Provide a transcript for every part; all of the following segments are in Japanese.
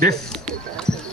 です。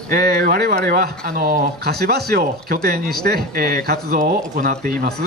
えー我々はあの柏市を拠点にして、えー活動を行っています。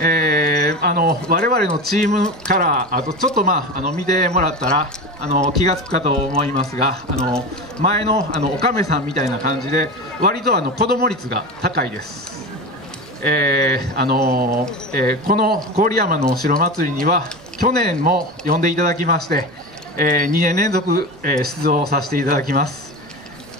えーあの我々のチームからあとちょっとまああの見てもらったらあの気がつくかと思いますがあの前のあのおかめさんみたいな感じで割とあの子供率が高いです。えーあのーえーこの郡山のお城祭りには去年も呼んでいただきまして、え2年連続、えー出場させていただきます、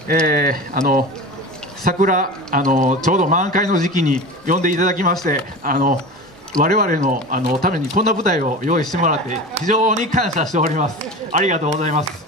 えーあの桜あのちょうど満開の時期に呼んでいただきましてあの我々のあのためにこんな舞台を用意してもらって非常に感謝しております。ありがとうございます。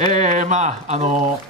えーまああの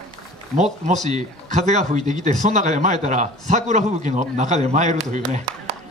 ももし風が吹いてきてその中で舞えたら桜吹雪の中で舞えるというね、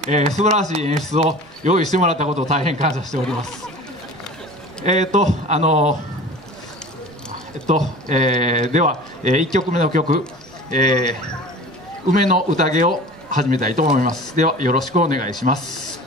えー素晴らしい演出を用意してもらったことを大変感謝しております。えーとあのえっと、えーでは、え1曲目の曲、えー梅の宴を始めたいと思います。ではよろしくお願いします。よ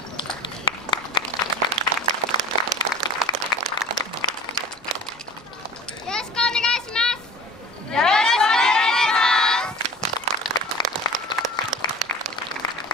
ろしくお願いします。よろしくお願いし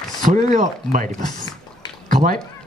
ます。それでは参ります。構え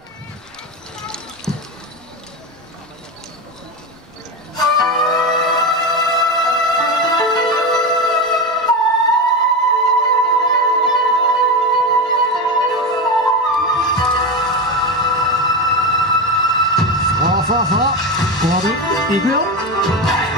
さあさあさあここまでいくよ。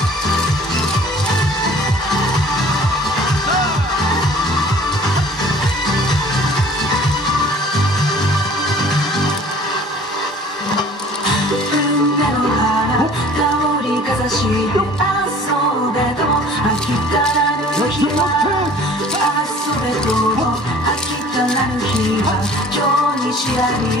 Shining.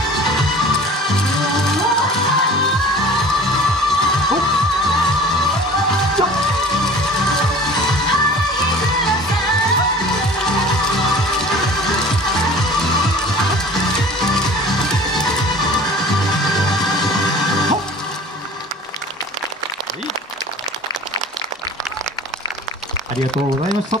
ありがとうございました。あ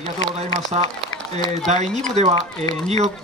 りがとうございました。えー、第2部では、えー、2